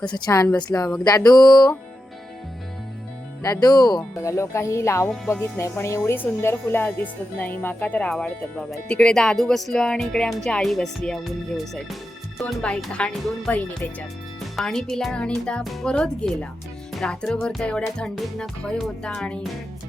कसं छान बसलं बघ. दादू! दादू! बघा लोक ही लावूक बघित नाही पण एवढी सुंदर फुलं दिसत नाही माका तर आवडतात बाबा. तिकडे दादू बसलो आणि इकडे आमची आई बसली ऊन घेऊसाठी दोन बायका आणि दोन बहिणी त्याच्यात. पाणी पिला आणि त्या परत गेला. रात्रभर त्या एवढ्या थंडीत ना खय होता आणि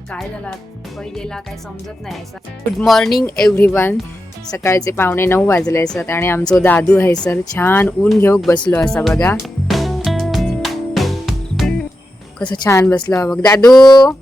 काय झाला खय गेला काय समजत नाही असं. गुड मॉर्निंग एव्हरीवन सकाळचे पावणे नऊ वाजले असत आणि आमचो दादू आहे सर. छान ऊन घेऊन बसलो असा बघा. कसं छान बसलं बघ. दादू.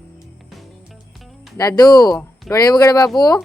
दादू डोळे उघड बाबू.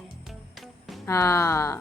हा.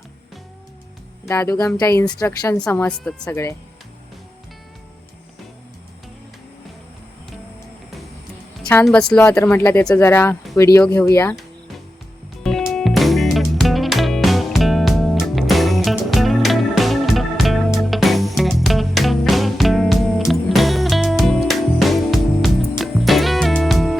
दादू आमच्या इन्स्ट्रक्शन समजतात सगळे. छान बसलो तर म्हटलं त्याचा जरा व्हिडिओ घेऊया.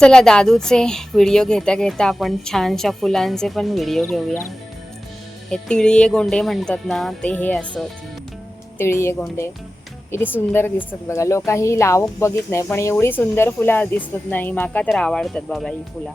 चला दादूचे व्हिडिओ घेता घेता आपण छानशा फुलांचे पण व्हिडिओ घेऊया. हे तिळीये गोंडे म्हणतात ना ते हे असत तिळीये गोंडे. किती सुंदर दिसतात बघा. लोक ही लावूक बघित नाही पण एवढी सुंदर फुलं दिसत नाही माका तर आवडतात बाबा ही फुला.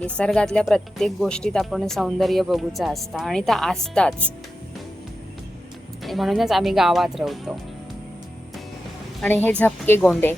निसर्गातल्या प्रत्येक गोष्टीत आपण सौंदर्य बघूचा असता आणि त्या असताच. म्हणूनच आम्ही गावात राहतो. आणि हे झपके गोंडे.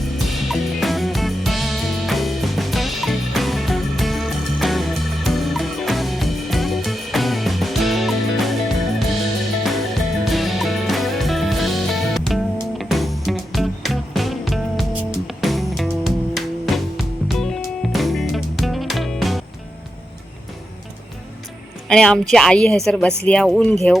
आणि आमची आई हैसर बसली आहे ऊन घेऊ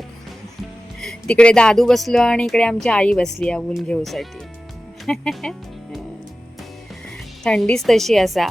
तिकडे दादू बसलो आणि इकडे आमची आई बसली आहे ऊन घेऊसाठी. थंडीच तशी असा.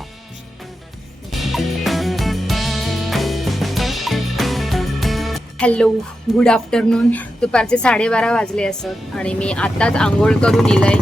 हॅलो गुड आफ्टरनून दुपारचे साडेबारा वाजले असत आणि मी आत्ताच आंघोळ करून आहे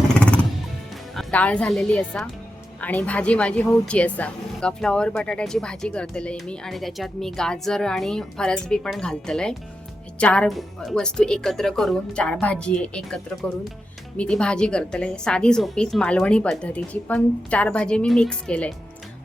डाळ झालेली असा. आणि भाजी माझी होऊची असा. फ्लॉवर बटाट्याची भाजी करतले मी आणि त्याच्यात मी गाजर आणि फरसबी पण घालतलंय. चार वस्तू एकत्र करून चार भाजी एकत्र करून मी ती भाजी करतले साधी सोपीच मालवणी पद्धतीची पण चार भाजी मी मिक्स केलंय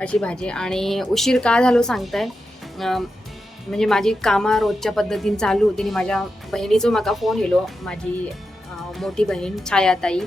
अशी भाजी. आणि उशीर का झालो सांगताय? म्हणजे माझी कामां रोजच्या पद्धतीने चालू होती आणि माझ्या बहिणीचो म्हाका फोन येलो माझी मोठी बहीण छायाताई.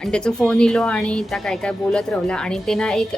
आणि त्याचा फोन इलो आणि त्या काय काय बोलत राहिला. आणि ते ना एक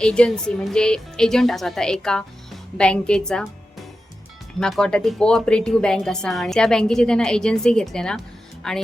एजन्सी म्हणजे एजंट असा आता एका बँकेचा. म्हाका वाटतं ती कोऑपरेटिव्ह बँक असा. आणि त्या बँकेची त्यांना एजन्सी घेतले ना. आणि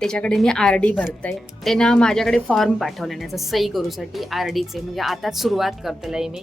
त्याच्याकडे मी आर डी भरतय. त्यांना माझ्याकडे फॉर्म पाठवले ना सही करूसाठी आर डीचे म्हणजे आताच सुरुवात करतलंय मी.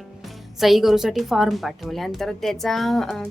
सही करूसाठी फॉर्म पाठवल्यानंतर त्याचा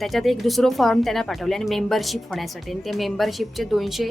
त्याच्यात एक दुसरं फॉर्म त्यांना पाठवले आणि मेंबरशिप होण्यासाठी. आणि ते मेंबरशिपचे दोनशे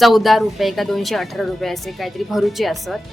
चौदा रुपये का दोनशे अठरा रुपये असे काहीतरी भरूचे असत.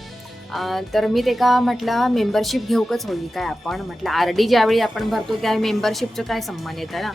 तर मी ते का म्हटलं मेंबरशिप घेऊकच होईल काय आपण? म्हटलं आर डी ज्यावेळी आपण भरतो त्या मेंबरशिपचं काय संबंध येतं ना?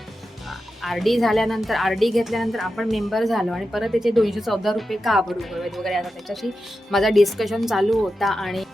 आर डी झाल्यानंतर आर डी घेतल्यानंतर आपण मेंबर झालो आणि परत त्याचे दोनशे चौदा रुपये का भरू? वगैरे. आता त्याच्याशी माझा डिस्कशन चालू होता आणि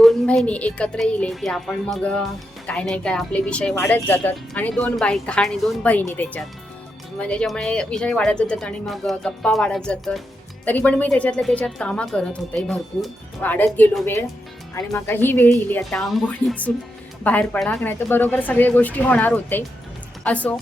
दोन बहिणी एकत्र येईल की आपण मग काय नाही काय आपले विषय वाढत जातात आणि दोन बायका आणि दोन बहिणी त्याच्यात. म्हणजे मग त्याच्यामुळे विषय वाढत जातात आणि मग गप्पा वाढत जातात. तरी पण मी त्याच्यातल्या त्याच्यात कामा करत होते भरपूर. वाढत गेलो वेळ आणि मग ही वेळ येईल आता आंघोळीतून बाहेर पडाक नाही तर बरोबर सगळ्या गोष्टी होणार होते. असो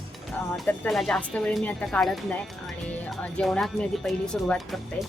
तर त्याला जास्त वेळ मी आता काढत नाही आणि जेवणात मी आधी पहिली सुरुवात करते.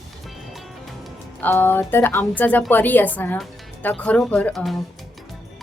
तर आमचा जा परी असा ना तर खरोखर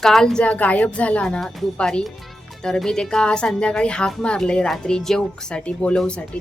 काल जा गायब झाला ना दुपारी तर मी ते का संध्याकाळी हाक मारले रात्री जेवसाठी बोलवसाठी.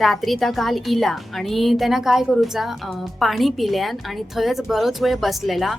रात्री ता काल इला आणि त्यांना काय करूचा पाणी पिल्यान आणि थंयच बरोच वेळ बसलेला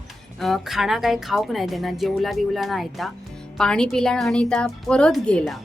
खाणा काय खाऊक नाही त्यांना जेवला बिवला नाही येता पाणी पिल्यान आणि त्या परत गेला.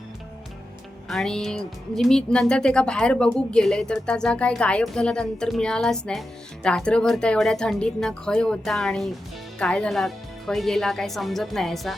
आणि म्हणजे मी नंतर ते का बाहेर बघूक गेले तर त्याचा काय गायब झाला नंतर मिळालाच नाही. रात्रभर त्या एवढ्या थंडीत ना खय होता आणि काय झाला खय गेला काय समजत नाही असा.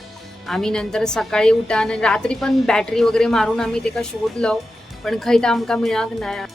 आम्ही नंतर सकाळी उठा आणि रात्री पण बॅटरी वगैरे मारून आम्ही ते का शोधलो पण खय तर आमका मिळाक नाही.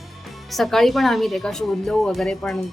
सकाळी पण आम्ही ते का शोधलो वगैरे पण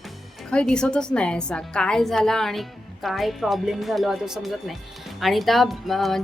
खय दिसतच नाही असा. काय झाला आणि काय प्रॉब्लेम झालो आता समजत नाही. आणि त्या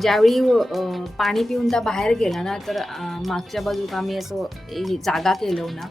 ज्यावेळी पाणी पिऊन त्या बाहेर गेला ना तर मागच्या बाजूक आम्ही असं जागा केलो ना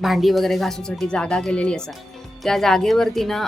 भांडी वगैरे घासूसाठी जागा केलेली असा. त्या जागेवरती ना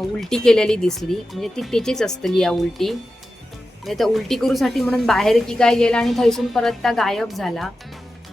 उलटी केलेली दिसली. म्हणजे ती तिचीच असतली या उलटी. म्हणजे त्या उलटी करूसाठी म्हणून बाहेर की काय गेला आणि थैसून परत त्या गायब झाला.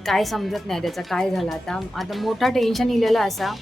काय समजत नाही त्याचा काय झाला. आता आता मोठा टेन्शन इलेला असा.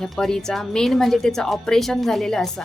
ह्या परीचा. मेन म्हणजे त्याचं ऑपरेशन झालेलं असा.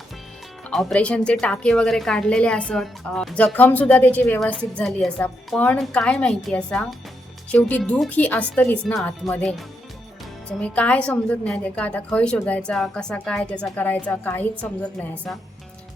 ऑपरेशनचे टाके वगैरे काढलेले असत. जखमसुद्धा जखम सुद्धा त्याची व्यवस्थित झाली असा. पण काय माहिती असा? शेवटी दुःख ही असतलीच ना आतमध्ये. त्याच्यामुळे काय समजत नाही ते का आता खय शोधायचा कसा काय त्याचा करायचा काहीच समजत नाही असा.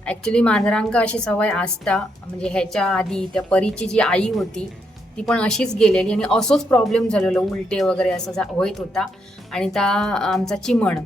ॲक्च्युली मांजरांका अशी सवय असता. म्हणजे ह्याच्या आधी त्या परीची जी आई होती ती पण अशीच गेलेली आणि असोच प्रॉब्लेम झालेलो उलटे वगैरे असं जा- होत होता. आणि त्या आमचा चिमण.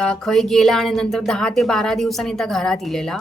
आता खय गेला आणि नंतर दहा ते बारा दिवसांनी त्या घरात इलेला.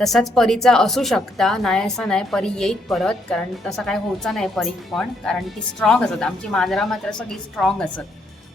तसाच परीचा असू शकता नाही असा नाही परी येईत परत कारण तसा काय होचा नाही परीक पण कारण ती स्ट्रॉंग असत. आमची मांजरा मात्र सगळी स्ट्रॉंग असत.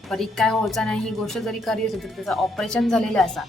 परीक काय होचा नाही ही गोष्ट जरी खरी असेल तर त्याचं ऑपरेशन झालेलं असा.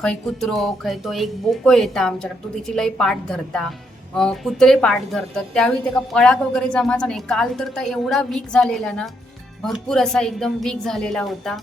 खय कुत्रो खय तो एक बोको येता आमच्याकडे तो तिची लई पाठ धरता. कुत्रे पाठ धरतात. त्यावेळी त्याला पळाक वगैरे जमाचा नाही. काल तर एवढा वीक झालेला ना. भरपूर असा एकदम वीक झालेला होता.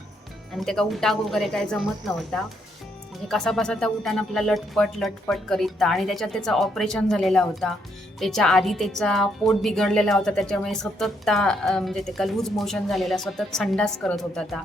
आणि त्याला उठाक वगैरे काय जमत नव्हता. म्हणजे कसा बसा त्या उठान आपला लटपट लटपट करीत आणि त्याच्यात त्याचा ऑपरेशन झालेला होता. त्याच्या आधी त्याचा पोट बिघडलेला होता. त्याच्यामुळे सतत ता म्हणजे त्याला लूज मोशन झालेला सतत संडास करत होता ता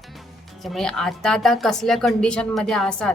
त्यामुळे आता आता कसल्या कंडिशनमध्ये आसात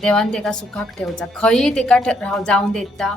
देवान तेका सुखाक ठेवचा. खयी तेका ठ- राव जाऊन देता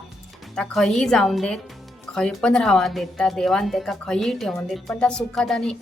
त्या खयी जाऊन देत खय पण रावा देता देवान तेका खयी ठेवून देत. पण त्या सुखात आणि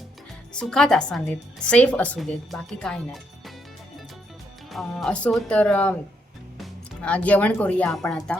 सुखात असा देत सेफ असू देत बाकी काय नाही. असो तर जेवण करूया आपण आता.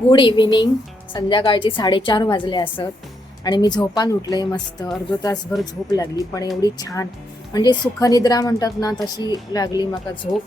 गुड इव्हिनिंग संध्याकाळची साडेचार वाजले असत आणि मी झोपान उठले मस्त. अर्धो तासभर झोप लागली पण एवढी छान. म्हणजे सुखनिद्रा म्हणतात ना तशी लागली मला झोप.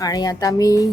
आणि आता मी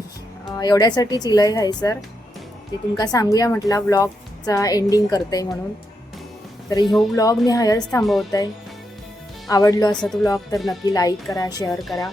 एवढ्यासाठीच इलय हाय सर ते तुमका सांगूया म्हटला ब्लॉगचा एंडिंग करते म्हणून. तर ह्यो व्लॉग मी हायरच थांबवत आहे आवडलो असा तो व्लॉग तर नक्की लाईक करा शेअर करा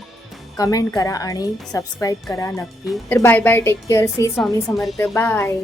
कमेंट करा आणि सबस्क्राईब करा नक्की. तर बाय बाय टेक केअर सी स्वामी समर्थ. बाय